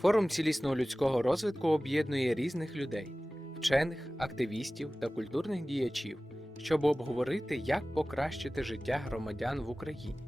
Форум цілісного людського розвитку об'єднує різних людей, вчених, активістів та культурних діячів, щоб обговорити, як покращити життя громадян в Україні.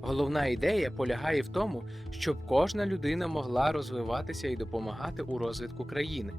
Головна ідея полягає в тому, щоб кожна людина могла розвиватися і допомагати у розвитку країни,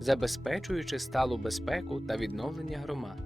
забезпечуючи сталу безпеку та відновлення громад.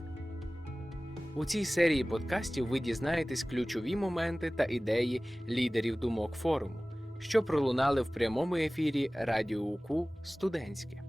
У цій серії подкастів ви дізнаєтесь ключові моменти та ідеї лідерів думок форуму, що пролунали в прямому ефірі Радіо УКУ Студентське.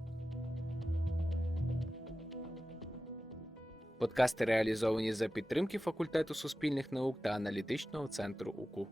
Подкасти реалізовані за підтримки факультету суспільних наук та аналітичного центру УКУ.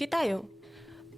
Вітаю!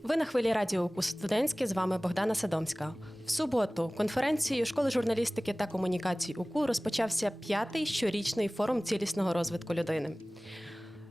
Ви на хвилі радіо «УКУ студентське. З вами Богдана Садомська. В суботу конференцією школи журналістики та комунікацій УКУ розпочався п'ятий щорічний форум цілісного розвитку людини.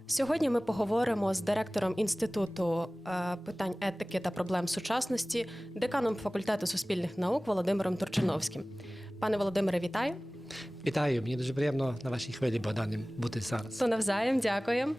Сьогодні ми поговоримо з директором інституту е, питань етики та проблем сучасності, деканом факультету суспільних наук Володимиром Турчиновським. Пане Володимире, вітаю! Вітаю, мені дуже приємно на вашій хвилі, Богдані, бути зараз. То навзаєм, дякую.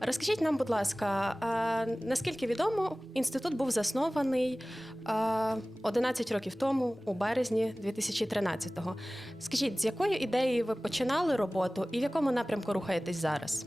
Розкажіть нам, будь ласка, а, наскільки відомо, інститут був заснований а, 11 років тому, у березні 2013-го. Скажіть, з якої ідеї ви починали роботу і в якому напрямку рухаєтесь зараз?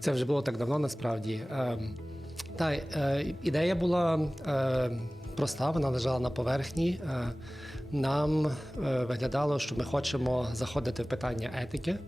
Це вже було так давно, насправді. Е, та е, ідея була е, проста, вона лежала на поверхні. Е, нам е, виглядало, що ми хочемо заходити в питання етики.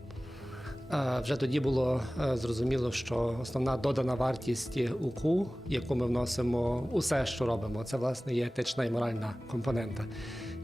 Е, Вже тоді було е, зрозуміло, що основна додана вартість УКУ, яку ми вносимо усе, що робимо, це власне є етична і моральна компонента.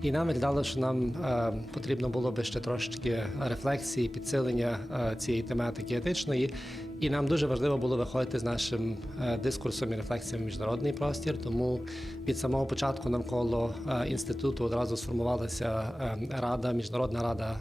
І нам виглядало, що нам е, потрібно було би ще трошки рефлексії, підсилення е, цієї тематики етичної. І нам дуже важливо було виходити з нашим е, дискурсом і рефлексіями в міжнародний простір. Тому від самого початку навколо інституту одразу сформувалася рада, міжнародна рада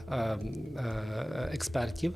експертів.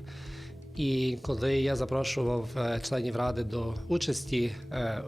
І коли я запрошував е, членів ради до участі е, е,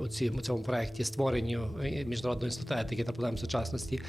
у ці- у цьому проєкті створенню міжнародного інституту етики та проблем сучасності,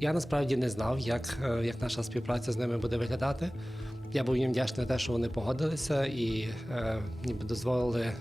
я насправді не знав, як, як наша співпраця з ними буде виглядати. Я був їм вдячний те, що вони погодилися і ніби дозволили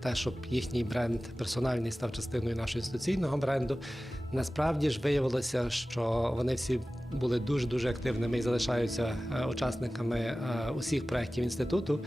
те, щоб їхній бренд персональний став частиною нашого інституційного бренду. Насправді ж виявилося, що вони всі були дуже дуже активними і залишаються е, учасниками е, усіх проєктів інституту.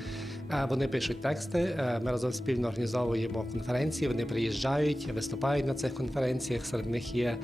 Е, Вони пишуть тексти. Ми разом спільно організовуємо конференції. Вони приїжджають, виступають на цих конференціях. Серед них є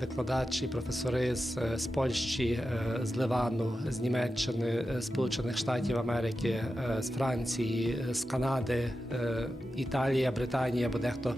викладачі, професори з, е, з Польщі, е, з Ливану, з Німеччини, е, Сполучених Штатів Америки, е, з Франції, е, з Канади, е, Італія, Британія, бо дехто.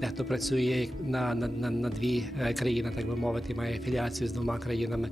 Дехто працює на, на, на, на дві е, країни, так би мовити, має афіліацію з двома країнами.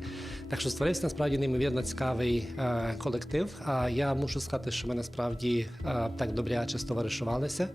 Так що створився насправді неймовірно цікавий е, колектив. А я мушу сказати, що ми насправді е, так добряче стоваришувалися,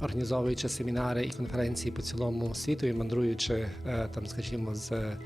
організовуючи семінари і конференції по цілому світу і мандруючи е, там, скажімо, з, е, е,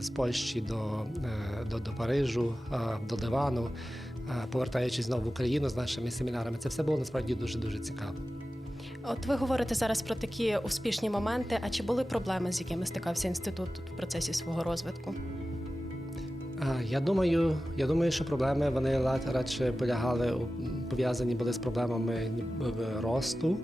з Польщі до, до, до Парижу, до Ливану, е, повертаючись знову в Україну з нашими семінарами. Це все було насправді дуже дуже цікаво. От ви говорите зараз про такі успішні моменти. А чи були проблеми, з якими стикався інститут в процесі свого розвитку? Я думаю, я думаю, що проблеми вони радше полягали пов'язані були з проблемами росту.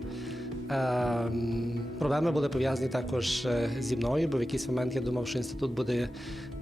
Ем, Проблеми були пов'язані також е, зі мною, бо в якийсь момент я думав, що інститут буде,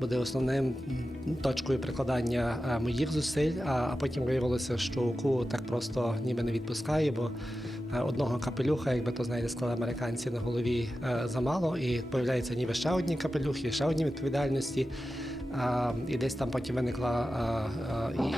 буде основним точкою прикладання е, моїх зусиль, а, а потім виявилося, що УКУ так просто ніби не відпускає, бо е, одного капелюха, якби то знаєте, сказали американці на голові замало, і появляються ніби ще одні капелюхи, ще одні відповідальності. І десь там потім виникла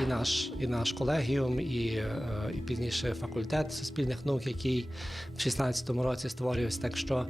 і, наш і наш колегіум, і, е, і пізніше факультет суспільних наук, який в 16-му році створювався. Так що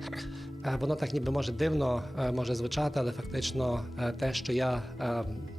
е, воно так ніби може дивно е, може звучати, але фактично те, що я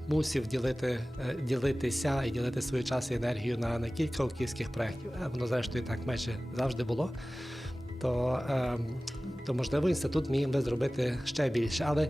мусив ділити, ділитися і ділити свій час і енергію на, на кілька київських проєктів, воно зрештою так майже завжди було. То, е, то можливо інститут міг би зробити ще більше. Але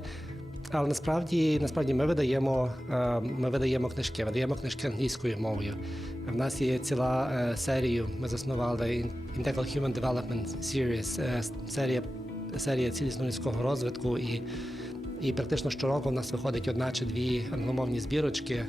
але насправді, насправді ми видаємо, е, ми видаємо книжки, видаємо книжки англійською мовою. В нас є ціла е, серія, ми заснували Integral Human Development Series, е, серія, серія цілісного людського розвитку і. І практично щороку в нас виходить одна чи дві англомовні збірочки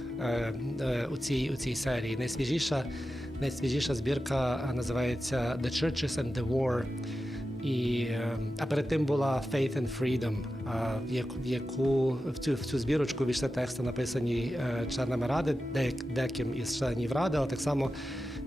у цій у цій серії. Найсвіжіша, найсвіжіша збірка називається The Churches and the War. І, е, а перед тим була Faith and Freedom, в яку, в цю, в цю збірочку війшли тексти, написані е, членами ради, деяким із членів ради, але так само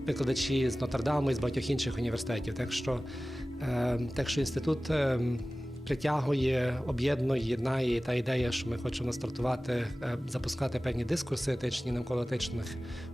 викладачі з Нотр-Даму і з багатьох інших університетів. Так що, е, так що інститут притягує, об'єднує, єднає та ідея, що ми хочемо стартувати, запускати певні дискурси етичні навколо етичних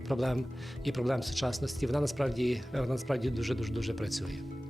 проблем і проблем сучасності. Вона насправді вона насправді дуже дуже дуже працює.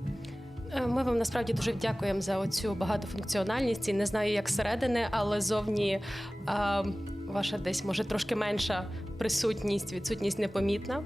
Е, Ми вам насправді дуже дякуємо за оцю багатофункціональність. І не знаю, як зсередини, але зовні а, ваша десь може трошки менша присутність, відсутність непомітна.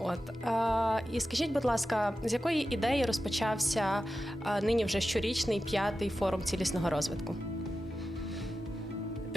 От а, і скажіть, будь ласка, з якої ідеї розпочався а, нині вже щорічний п'ятий форум цілісного розвитку?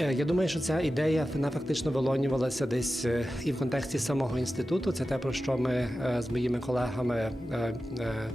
Е, Я думаю, що ця ідея вона фактично вилонювалася десь е, і в контексті самого інституту. Це те, про що ми е, з моїми колегами, е, е,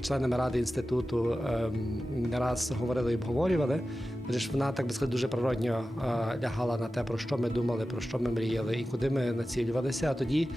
членами ради інституту, е, не раз говорили і обговорювали. Адже ж вона так би сказати, дуже природньо е, лягала на те, про що ми думали, про що ми мріяли і куди ми націлювалися. А тоді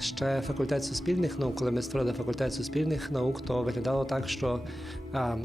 ще факультет суспільних наук, коли ми створили факультет суспільних наук, то виглядало так, що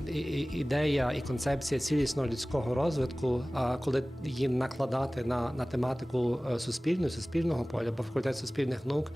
і- ідея і концепція цілісного людського розвитку, а коли її накладати на, на тематику е, суспільну, суспільного поля, бо факультет суспільних наук.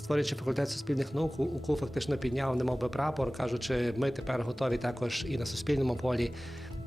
Створюючи факультет суспільних наук, УКУ фактично підняв немов би прапор, кажучи, ми тепер готові також і на суспільному полі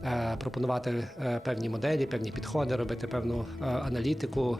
е, пропонувати е, певні моделі, певні підходи, робити певну е, аналітику,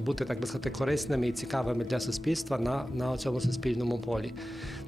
бути так би сказати корисними і цікавими для суспільства на, на цьому суспільному полі.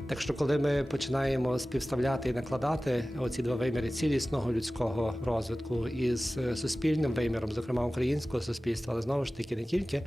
Так що, коли ми починаємо співставляти і накладати оці два виміри цілісного людського розвитку із суспільним виміром, зокрема українського суспільства, але знову ж таки не тільки.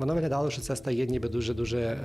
Воно виглядало, що це стає ніби дуже дуже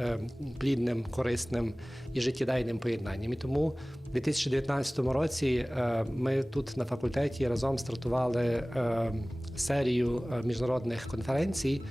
плідним, корисним і життєдайним поєднанням. І тому у 2019 році е, ми тут на факультеті разом стартували е, серію е, міжнародних конференцій,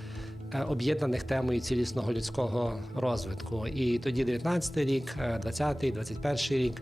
е, об'єднаних темою цілісного людського розвитку. І тоді 19 рік, е, 20-й, 21 рік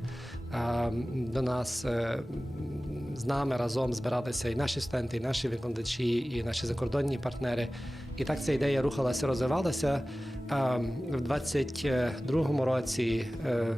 е, до нас е, з нами разом збиралися і наші студенти, і наші викладачі, і наші закордонні партнери. І так ця ідея рухалася, розвивалася. А, В 22-му році е,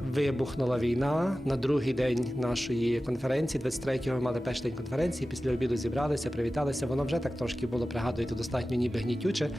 вибухнула війна. На другий день нашої конференції, 23-го, ми мали перший день конференції. Після обіду зібралися, привіталися. Воно вже так трошки було, пригадуєте, достатньо ніби гнітюче.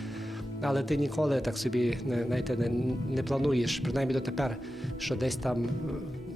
Але ти ніколи так собі знаєте, не, не плануєш, принаймні дотепер, що десь там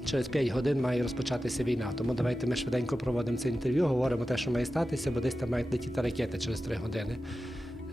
через 5 годин має розпочатися війна. Тому давайте ми швиденько проводимо це інтерв'ю, говоримо те, що має статися, бо десь там мають летіти ракети через 3 години.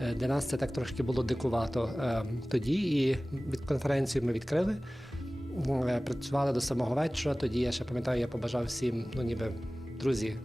Е, Для нас це так трошки було дикувато е, тоді. І від конференцію ми відкрили. Е, Працювали до самого вечора. Тоді я ще пам'ятаю, я побажав всім, ну ніби друзі,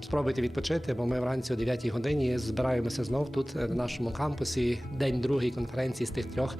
спробуйте відпочити, бо ми вранці о 9 годині збираємося знов тут на нашому кампусі. День другий конференції з тих трьох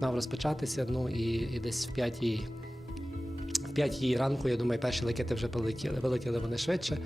мав розпочатися. Ну і, і десь в п'ятій. П'ятій ранку, я думаю, перші ракети вже полетіли. Вилетіли вони швидше,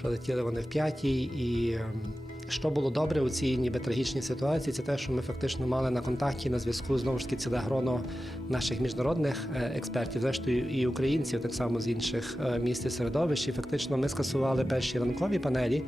прилетіли вони в п'ятій. І ем, що було добре у цій ніби трагічній ситуації, це те, що ми фактично мали на контакті на зв'язку знову ж таки ціле гроно наших міжнародних е, експертів, зрештою і українців, так само з інших е, міст і середовищ. І фактично ми скасували перші ранкові панелі,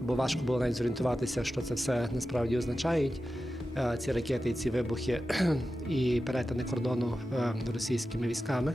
бо важко було навіть зорієнтуватися, що це все насправді означають. е, Ці ракети і ці вибухи і перетини кордону російськими військами.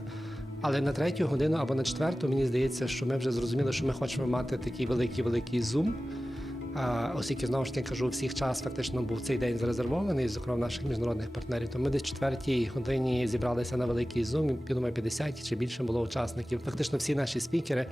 Але на третю годину або на четверту мені здається, що ми вже зрозуміли, що ми хочемо мати такий великий великий зум. Оскільки знову ж таки кажу, всіх час фактично був цей день зарезервований, зокрема наших міжнародних партнерів. То ми десь четвертій годині зібралися на великий зум. Думаю, 50 чи більше було учасників. Фактично всі наші спікери.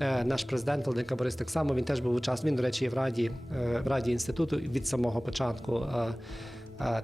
Е, Наш президент Володимир Борис так само він теж був учасник. Він, до речі, в раді е, в раді інституту від самого початку.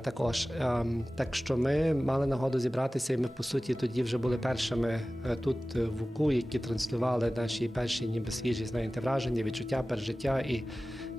Також Ем, так, що ми мали нагоду зібратися, і ми по суті тоді вже були першими е, тут е, в УКУ, які транслювали наші перші, ніби свіжі знаєте, враження, відчуття, пережиття. І,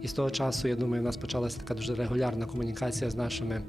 і з того часу, я думаю, у нас почалася така дуже регулярна комунікація з нашими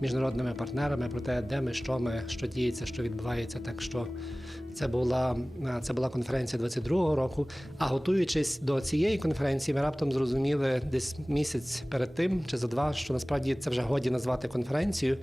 міжнародними партнерами про те, де ми, що ми, що діється, що відбувається. Так що це була е, це була конференція 22-го року. А готуючись до цієї конференції, ми раптом зрозуміли десь місяць перед тим чи за два, що насправді це вже годі назвати конференцією.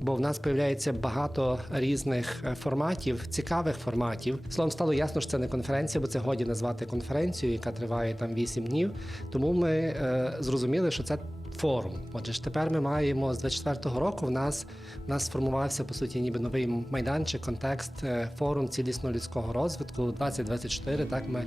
Бо в нас появляється багато різних е, форматів, цікавих форматів. Словом, стало ясно, що це не конференція, бо це годі назвати конференцію, яка триває там 8 днів. Тому ми е, зрозуміли, що це форум. Отже тепер ми маємо з 24-го року. В нас в нас сформувався по суті ніби новий майданчик, контекст, е, форум цілісного людського розвитку 2024. Так ми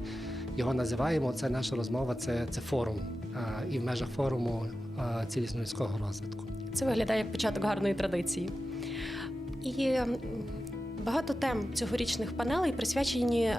його називаємо. Це наша розмова, це, це форум. І в межах форуму а, цілісного людського розвитку. Це виглядає як початок гарної традиції. І багато тем цьогорічних панелей присвячені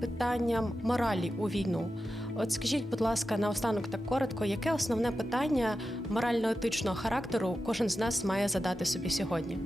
питанням моралі у війну. От скажіть, будь ласка, наостанок так коротко, яке основне питання морально-етичного характеру кожен з нас має задати собі сьогодні?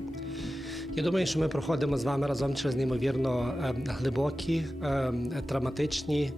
Я думаю, що ми проходимо з вами разом через неймовірно е, глибокі, е, травматичні,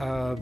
е,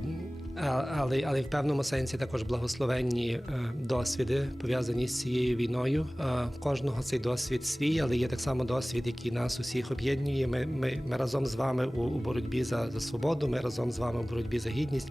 але, але в певному сенсі також благословенні е, досвіди пов'язані з цією війною. Е, кожного цей досвід свій, але є так само досвід, який нас усіх об'єднує. Ми, ми, ми разом з вами у, у боротьбі за, за свободу. Ми разом з вами у боротьбі за гідність.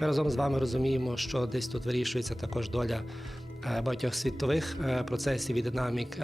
Ми разом з вами розуміємо, що десь тут вирішується також доля е, багатьох світових процесів і динамік.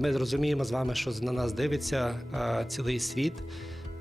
Ми розуміємо з вами, що на нас дивиться цілий світ.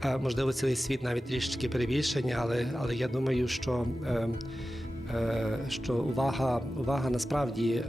Е, Можливо, цілий світ навіть трішечки перебільшення, але, але я думаю, що, е, е, що увага, увага насправді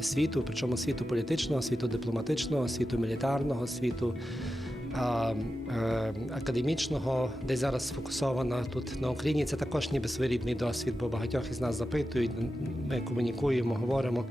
світу, причому світу політичного, світу дипломатичного, світу мілітарного, світу академічного, десь зараз сфокусована тут на Україні. Це також ніби своєрідний досвід, бо багатьох із нас запитують, ми комунікуємо, говоримо.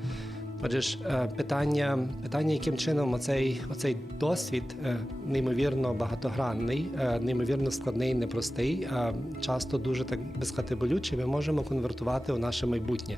Отже ж, е, питання, питання, яким чином оцей, оцей досвід е, неймовірно багатогранний, е, неймовірно складний, непростий, а часто дуже так безхатиболючий, ми можемо конвертувати у наше майбутнє.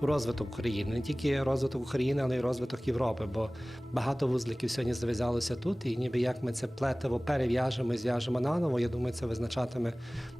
Розвиток України, не тільки розвиток України, але й розвиток Європи, бо багато вузликів сьогодні зав'язалося тут, і ніби як ми це плетиво перев'яжемо і зв'яжемо наново. Я думаю, це визначатиме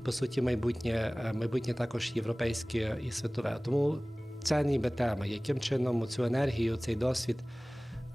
по суті майбутнє, майбутнє також європейське і світове. Тому це ніби тема, яким чином цю енергію, цей досвід,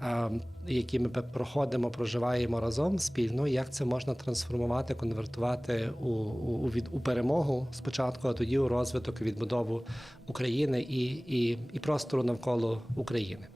а, який ми проходимо, проживаємо разом спільно, як це можна трансформувати, конвертувати у, у, у, перемогу спочатку, а тоді у розвиток відбудову України і, і, і простору навколо України.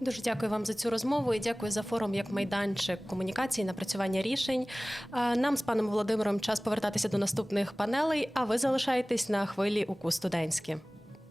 Дуже дякую вам за цю розмову і дякую за форум як майданчик комунікації, напрацювання рішень. Е, Нам з паном Володимиром час повертатися до наступних панелей. А ви залишаєтесь на хвилі УКУ студентські.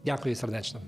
Дякую сердечно.